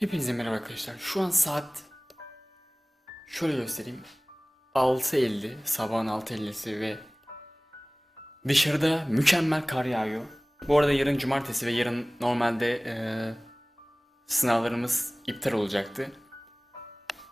Hepinize merhaba arkadaşlar. Şu an saat şöyle göstereyim. 6.50 sabahın 6.50'si ve dışarıda mükemmel kar yağıyor. Bu arada yarın cumartesi ve yarın normalde eee, sınavlarımız iptal olacaktı.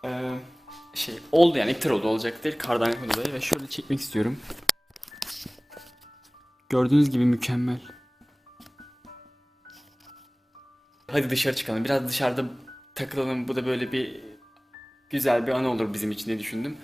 Eee, şey oldu yani iptal oldu olacak değil kardan dolayı ve şöyle çekmek istiyorum. Gördüğünüz gibi mükemmel. Hadi dışarı çıkalım. Biraz dışarıda takılalım. Bu da böyle bir güzel bir anı olur bizim için diye düşündüm.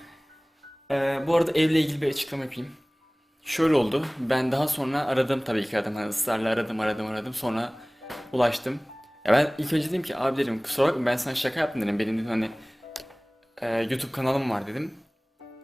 Ee, bu arada evle ilgili bir açıklama yapayım. Şöyle oldu. Ben daha sonra aradım tabii ki aradım. Hani ısrarla aradım aradım aradım. Sonra ulaştım. Ya ben ilk önce dedim ki abi dedim kusura bakma ben sana şaka yaptım dedim. Benim dedim hani e, YouTube kanalım var dedim.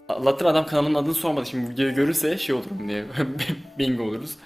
Allah'tan adam kanalımın adını sormadı. Şimdi videoyu görürse şey olurum diye. Bingo oluruz.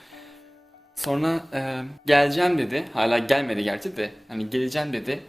Sonra e, geleceğim dedi. Hala gelmedi gerçi de. Hani geleceğim dedi.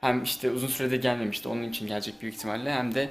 Hem işte uzun süredir gelmemişti. Onun için gelecek büyük ihtimalle. Hem de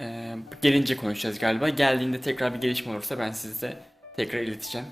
e, gelince konuşacağız galiba. Geldiğinde tekrar bir gelişme olursa ben size tekrar ileteceğim.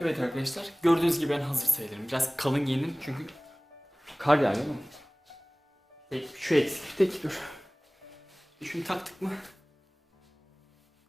Evet arkadaşlar. Gördüğünüz gibi ben hazır sayılırım. Biraz kalın giyindim çünkü kar yağıyor ama. Tek, şu eksik. Tek dur. Şunu taktık mı?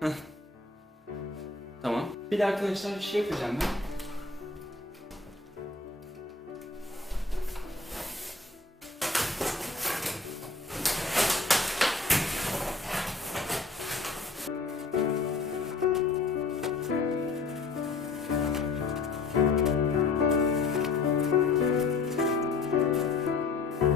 Heh. Tamam. Bir de arkadaşlar bir şey yapacağım ben.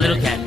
Little cat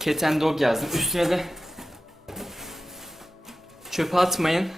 Cat and Dog yazdım. Üstüne de çöpe atmayın.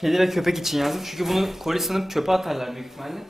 Kedi ve köpek için yazdım. Çünkü bunu koli sanıp çöpe atarlar büyük ihtimalle.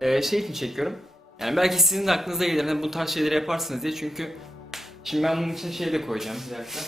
Ee, şey için çekiyorum. Yani belki sizin de aklınıza gelir. Hani bu tarz şeyleri yaparsınız diye. Çünkü şimdi ben bunun içine şey de koyacağım. Bir dakika.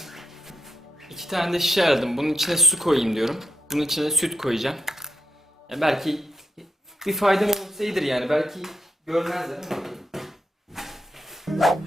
İki tane de şişe aradım. Bunun içine su koyayım diyorum. Bunun içine süt koyacağım. Ya belki bir faydam olursa iyidir yani. Belki görmezler ama.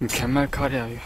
Mükemmel kar yağıyor.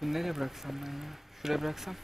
Bunu nereye bıraksam ben ya? Şuraya bıraksam.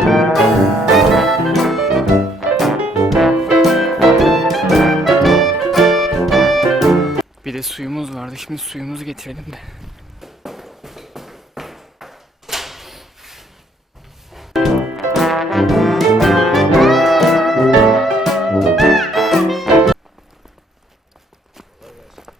Bir de suyumuz vardı. Şimdi suyumuzu getirelim de.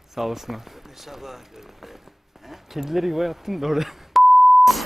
Sağ olasın abi. Kedileri yuva yaptım da orada.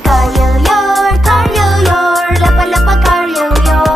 Kar yağıyor, kar yağıyor, lapa lapa kar yağıyor.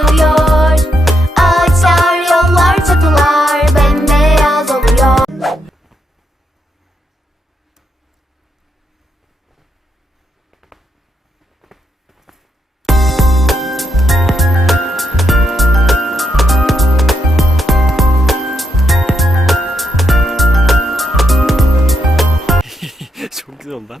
Akar.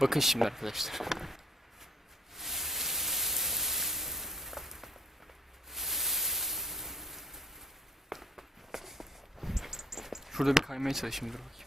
Bakın şimdi arkadaşlar. Şurada bir kaymaya çalışayım dur bakayım.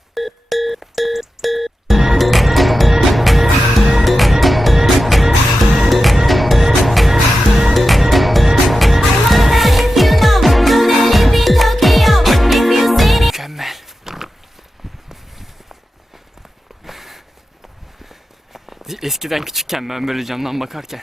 Eskiden küçükken ben böyle camdan bakarken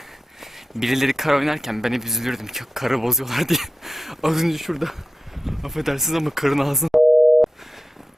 birileri kar oynarken ben hep üzülürdüm. Çok karı bozuyorlar diye. Az önce şurada affedersiniz ama karın ağzını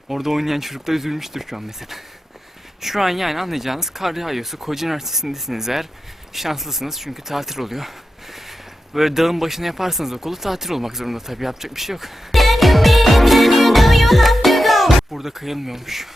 Orada oynayan çocuk da üzülmüştür şu an mesela. Şu an yani anlayacağınız kar yağıyorsa Koca Üniversitesi'ndesiniz eğer şanslısınız çünkü tatil oluyor. Böyle dağın başına yaparsanız okulu tatil olmak zorunda tabii yapacak bir şey yok. Burada kayılmıyormuş.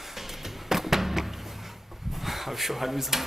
Abi şu halimize bak.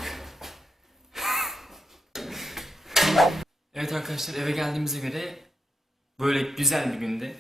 evet arkadaşlar eve geldiğimize göre böyle güzel bir günde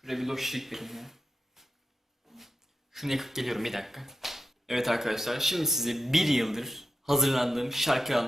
şuraya bir loşlik vereyim ya. Şunu yakıp geliyorum bir dakika. Evet arkadaşlar şimdi size bir yıldır hazırlandığım şarkı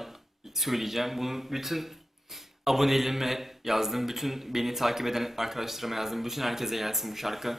söyleyeceğim. Bunu bütün abonelerime yazdım. Bütün beni takip eden arkadaşlarıma yazdım. Bütün herkese gelsin bu şarkı.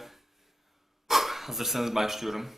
Hazırsanız başlıyorum.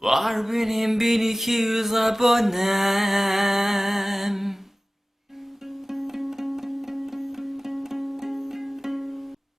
Var benim 1200 abonem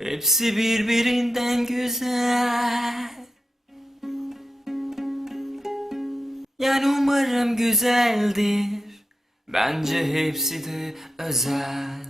Hepsi birbirinden güzel. Yani umarım güzeldir. Bence hepsi de özel.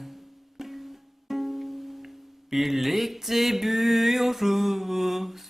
Birlikte büyüyoruz.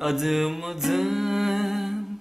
Adım adım.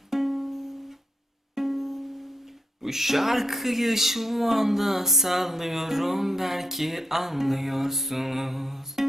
Bu şarkıyı şu anda sallıyorum. Belki anlıyorsunuz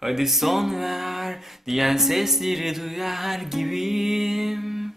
Hadi son ver diyen sesleri duyar gibiyim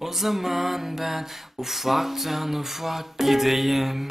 O zaman ben ufaktan ufak gideyim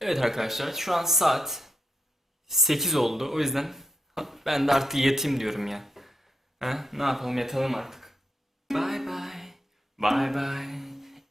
Evet arkadaşlar şu an saat 8 oldu o yüzden ben de artık yatayım diyorum ya. Ha? Ne yapalım yatalım artık. Bye bye. Bye bye.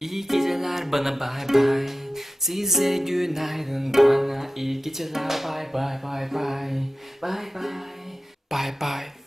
İyi geceler bana bye bye. Size günaydın bana iyi geceler bye bye bye bye. Bye bye. Bye bye.